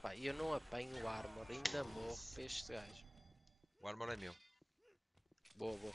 Pá, eu não apanho o armor, ainda morro para este gajo. O armor é meu. Boa, boa.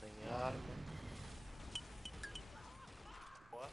Tem arma. Boa.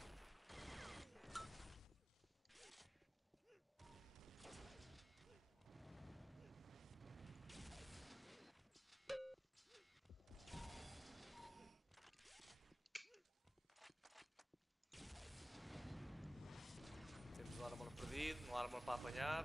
Temos o armor perdido, no armor para apanhar.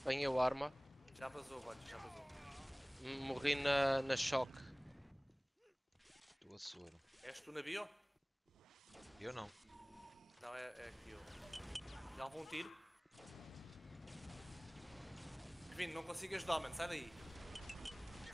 Apanhei o arma. Já vazou, Roger, já vazou. Morri na, na choque. Estou a soro. És tu na bio? Eu não. Não, é, é aqui eu. Já levou um tiro. Kevin, não consigo ajudar, mano. Sai daí.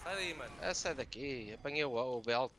Sai daí, mano. Ah, sai daqui. Apanhei o, o belt.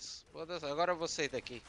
Agora vou sair daqui.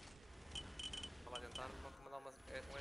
Estava a tentar ma- mandar uma, é, um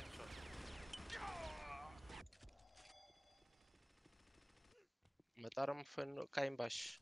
Mataram-me foi no- cá em baixo.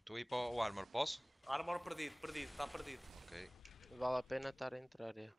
Estou a ir para o armor, posso? Armor perdido, perdido, está perdido. Ok. Vale a pena estar a entrar, é.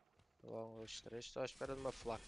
Lá um, dois, três. Estou à espera de uma flaca.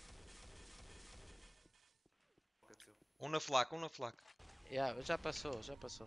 Um na flaca, um na flaca. Yeah, já passou, já passou.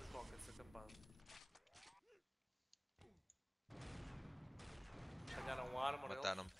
Os rockets acampados. Ganharam um armor. Mataram-me.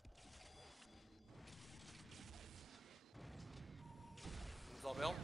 Vamos ao belt.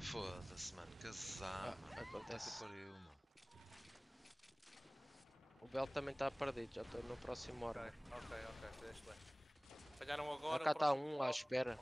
Foda-se, mano. Que azar, Ah, mano. Acontece. pariu, mano. O belt também está perdido, já estou no próximo Ok, armor. ok, ok, fizeste bem. Falharam agora. Cá está próximo- um à espera.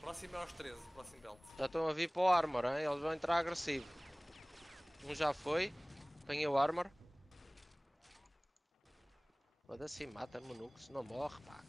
Próximo é aos 13, próximo belt. Já estão a vir para o armor, hein? eles vão entrar agressivo. Um já foi. Apanhei o armor. Foda-se, mata-me o Nux, não morre, pá.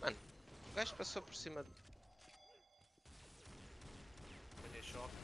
Mano, o gajo passou por cima de... Apanhei choque.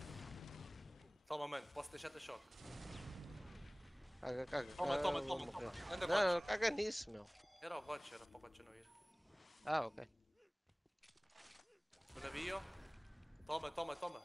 Toma, mano, posso deixar-te a choque. Caga, caga, Toma, caga, toma, toma, toma. Anda, Não, Gotch. caga nisso, meu. Era o Gotch, era para o Gotch não ir. Ah, ok. No navio. Toma, toma, toma.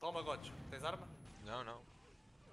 Toma, Gotch. Tens arma? Não, não.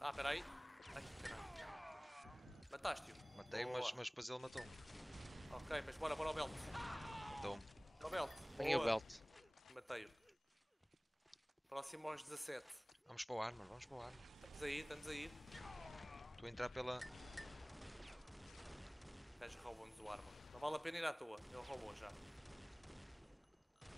Ah, peraí. Ai, caralho. Mataste-o. Matei, Boa. mas, mas depois ele matou-me. Ok, mas bora, bora ao belt. Bora ao belt. Apanhei o belt. Matei-o. Próximo aos 17. Vamos para o armor, vamos para o armor. Estamos aí, estamos aí. Estou a entrar pela. O gajo roubou-nos o arma. Não vale a pena ir à toa. Ele roubou já.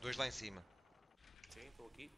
Dois lá em cima. Sim, estou aqui.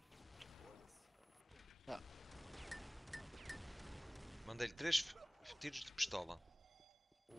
Mandei-lhe três tiros de pistola.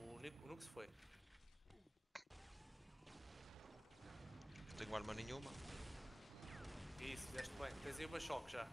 O Nico, o Nux foi. Não tenho arma nenhuma. Isso, fizeste bem. Tens aí uma choque já.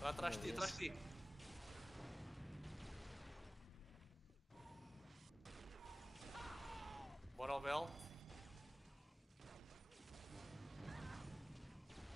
Lá atrás de ti, atrás de ti. Bora ao belt.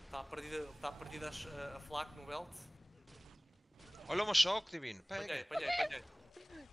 Está perdida, tá perdida a, a, a flaca no belt. Olha uma choque, divino. Pega. apanhei, apanhei.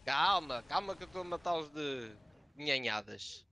Calma, calma que eu estou a matá-los de nhanhadas.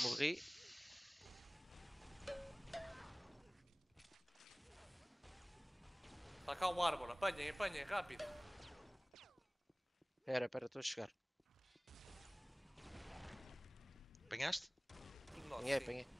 Morri. Está cá o árbol, apanhem, apanhem, rápido. Espera, espera, estou a chegar. Apanhaste? Apanhei, apanhei.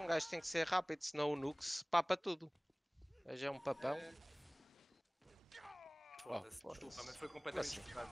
Um gajo tem que ser rápido, senão o Nux papa tudo. Hoje é um papão. Foda-se, Oh, foda-se. desculpa, mas foi completamente desfocado.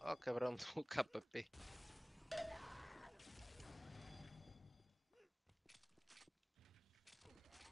Oh, cabrão do KP.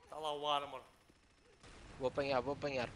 Está lá o armor. Vou apanhar, vou apanhar.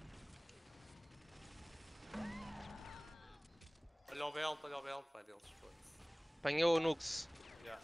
Olha o belt, olha o belt, vai deles, foda-se. Apanhou o Nux. Já.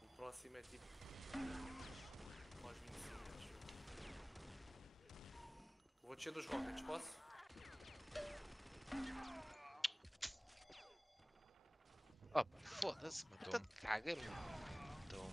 O próximo é tipo. Aos 25 acho eu. Vou descer dos rockets, posso? Oh, foda-se, puta de caga, meu. Então.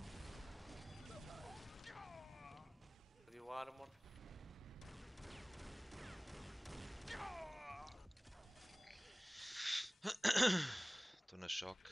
Estou na choque.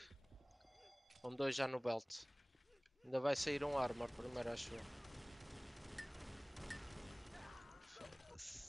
Com dois já no belt. Ainda vai sair um armor primeiro, acho eu.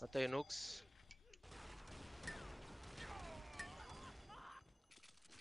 Matei o Nux.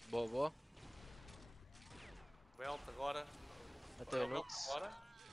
Boa, boa. Belt agora. Matei o Agora, Nux.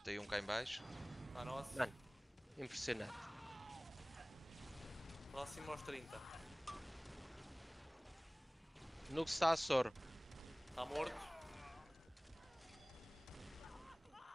Tem um cá em baixo. Está nosso. Mano. Impressionante. Próximo aos 30. Nux está a soro. Está morto.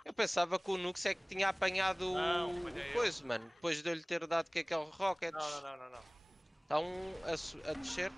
Eu pensava que o Nux é que tinha apanhado Não, o coisa, mano. Depois de eu lhe ter dado que aquele rocket. Não, não, não, não, não. Está um a, a descer.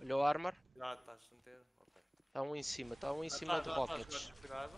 Olha o armor. Já estás a meter. Está um em cima. Está um em Ah, cima tá, de tá, rockets. tá,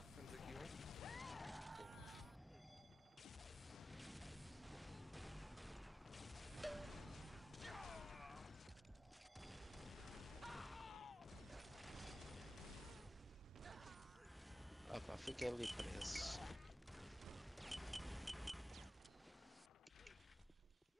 fiquei ali preso.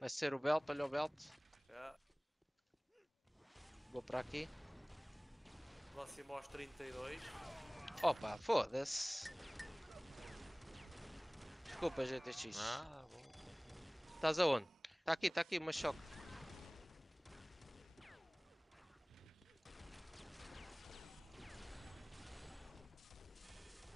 Vai ser o belt, olha o belt. Já. Vou para aqui. Próximo aos 32. Opa, foda-se. Desculpa, GTX. Ah, bom. Estás aonde? Está aqui, está aqui, uma choque.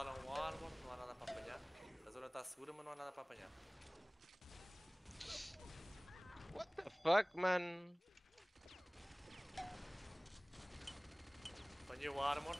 Levaram um armor, não há nada para apanhar. A zona está segura, mas não há nada para apanhar. What the fuck, man? Apanhei o armor.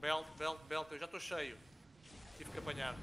Belt, belt, belt, eu já estou cheio. Tive que apanhar.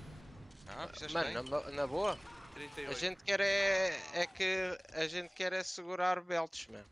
Ah, Mano, na, na boa. 38. A gente quer é, é que a gente quer é segurar belts, mano.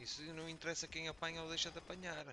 Isso não interessa quem apanha ou deixa de apanhar.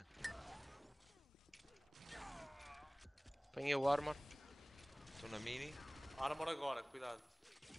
Apanhei o armor. Estou na mini. Armor agora, cuidado.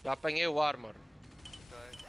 Já apanhei o armor. Ok.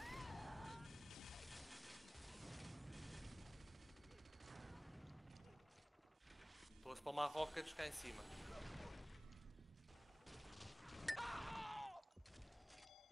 Estou a spamar rockets cá em cima.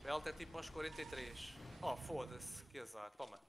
Belt é tipo aos 43. Oh, foda-se, que azar. Toma.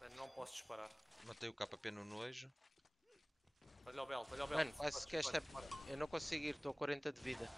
Mano, não posso disparar. Matei o KP no nojo. Olha o Belt, olha o Belt. Mano, quase que esta. Eu não consigo ir, estou a 40 de vida.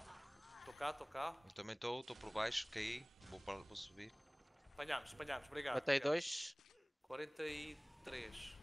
Estou cá, estou cá. Eu também estou, estou por baixo, caí. Vou, para, vou subir. Apanhámos, apanhámos, obrigado. Matei obrigado. dois. 43.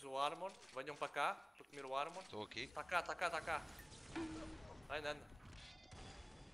Temos o armor. Venham para cá para comer o armor. Estou aqui. Está cá, está cá, está cá. Anda.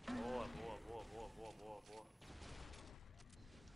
Boa, boa, boa, boa, boa, boa, boa.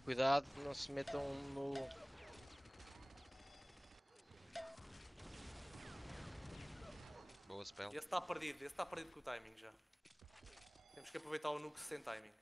Cuidado, não se metam no. Boa spell. Esse está perdido, esse está perdido com o timing já. Temos que aproveitar o nuke sem timing.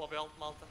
Para o belt, malta.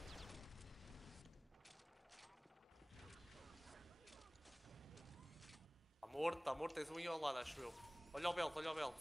Está morto, está morto, tens um aí ao lado, acho eu. Olha o belt, olha o belt.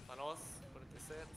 Está nosso, 47.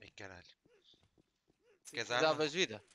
Ai caralho. Sim, Queres arma? Precisavas de vida?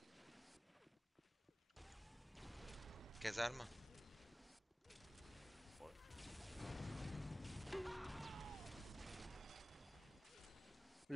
Queres arma?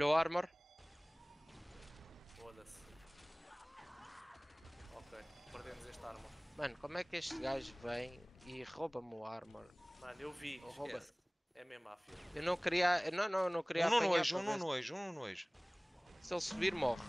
O armor. Foda-se. Ok, perdemos este arma. Mano, como é que este gajo vem e rouba-me o armor? Mano, eu vi, Oh, rouba. É mesmo máfia. Eu não queria. Não, não, eu não queria Um no nojo, um no nojo, um no nojo. se- ele subir, morre.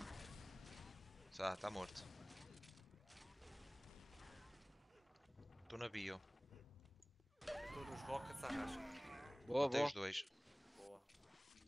Ah, está morto. Estou na bio. Estou nos rockets à rasca. Boa, boa. os dois. Boa.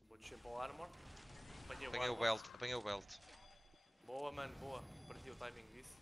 Vou descer para o armor. Apanhei o Apanhei o armor. belt, apanhei o belt. Boa, mano, boa. Perdi o timing disso.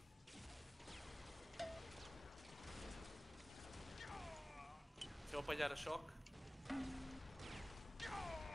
Se eu apanhar a choque.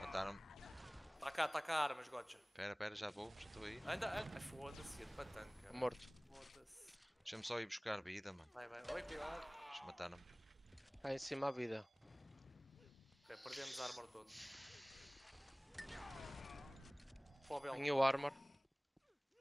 Mataram-me. Tá cá, tá cá armas, gotcha. Pera, pera, já vou, já estou aí. Anda, anda. Foda-se, é de patano, cara. Morto. Deixa-me só ir buscar vida, mano. Vai, vai. Oi, cuidado. Eles mataram-me. Cá em cima a vida. Ok, perdemos a armor todo. Apanhei o armor.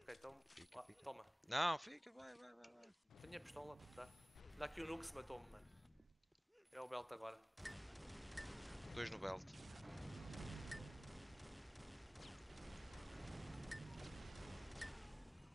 Ok, então. Fica, ah, fica. Toma. Não, fica, vai, vai, vai. vai. Tenho a pistola, dá. Dá aqui o Nux matou-me, mano. É o belt agora. Dois no belt.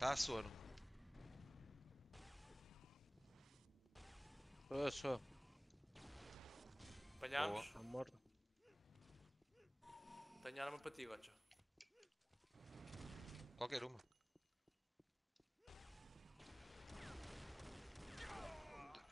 Tá a soro. Sou eu, sou. Apanhámos. Está morto. Tenho arma para ti, gotcha. Qualquer uma.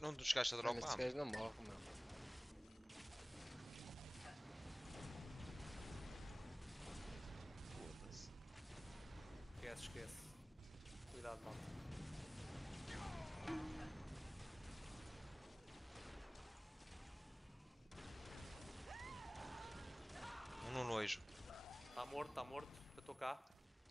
Não te chegaste a Mano, dropar? Esse gajo não morre, meu. Está morto, está morto. Eu estou cá.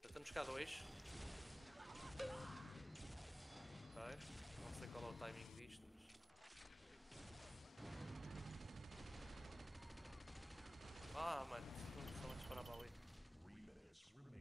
Já estamos cá dois. Ok. Não sei qual é o timing disto, mas... Ah, mano. Só vou disparar para ali.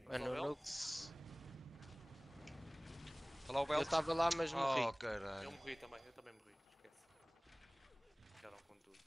Mano, o Nux. Olha lá o Eu belt. estava lá, mas morri. Oh, Eu caralho. morri também, eu também morri. Esquece. Ficaram com tudo.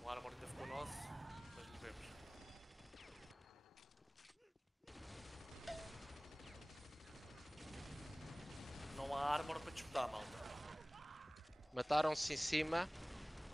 O armor ainda ficou nosso, mas morremos. Não há armor para disputar, malta. Mataram-se em cima.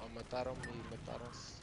Ou mataram-me e mataram-se.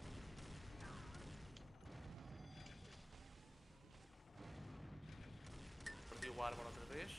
Perdi o armor outra vez.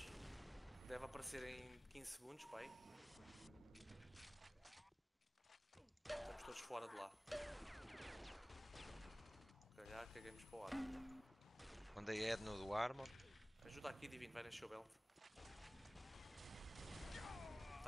Deve aparecer em 15 segundos, pai. Estamos todos fora de lá. Se calhar caguemos para o armor. Mandei head no do armor. Ajuda aqui, Divino, vai nascer o belt.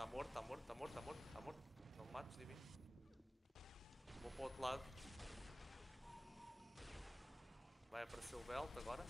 Está morto, está morto, está morto, está morto, está morto. Não me mates, Divino. Vou para o outro lado. Vai aparecer o belt agora.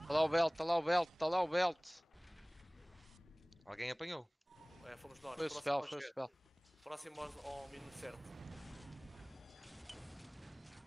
Está lá o belt, está lá o belt, está lá o belt. Alguém apanhou. É, fomos nós. Foi o próximo spell, ao foi o spell. Próximo ao, minuto certo.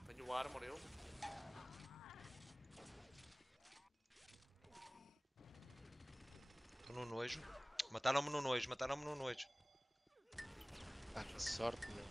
Tenho o armor eu. Estou no nojo. Mataram-me no nojo, mataram-me no nojo. Ah, que sorte, meu.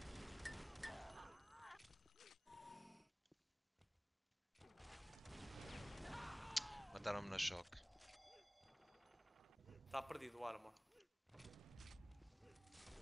Mataram-me na choque. Está perdido o armor.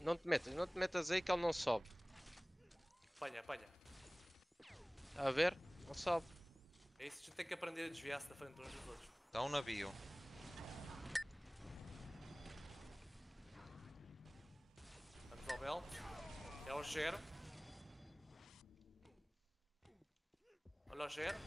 Não te metas, não te metas aí que ele não sobe. Apanha, apanha. Está a ver? Não sobe. É isso, a gente tem que aprender a desviar-se da frente uns dos outros. Está um navio. Belt. É o Gero. Olha o Gero.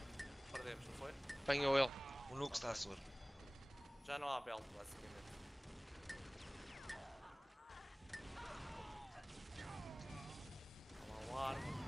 Perdemos, não foi? Apanhou ele. O Nuke está a soro. Já não há belt, basicamente. Olha lá o armor.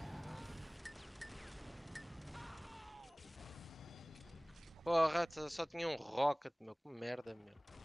Porra, só tinha um rocket, meu. Que merda, meu.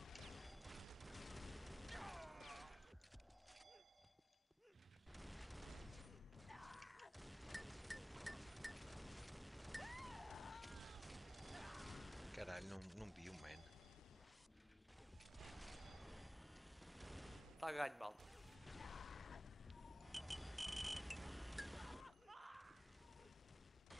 Caralho, não, não vi o man. Está a ganho, malta.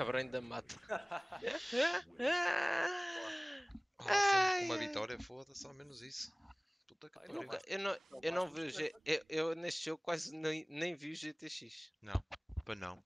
Cabrão ainda mata. Uma vitória, foda-se, ao menos isso. Puta que Ai, pariu. Nunca- eu não, eu não vi o G, eu, eu neste jogo quase nem, nem vi o GTX. Não. Pois não.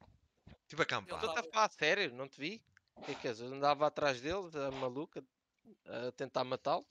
Estive a acampar. Estou-te a falar a sério, não te vi? O que é que és? Eu andava atrás dele, a maluca, a tentar matá-lo.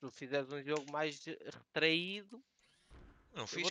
Tu fizeres um jogo mais retraído. Não Eu fiz,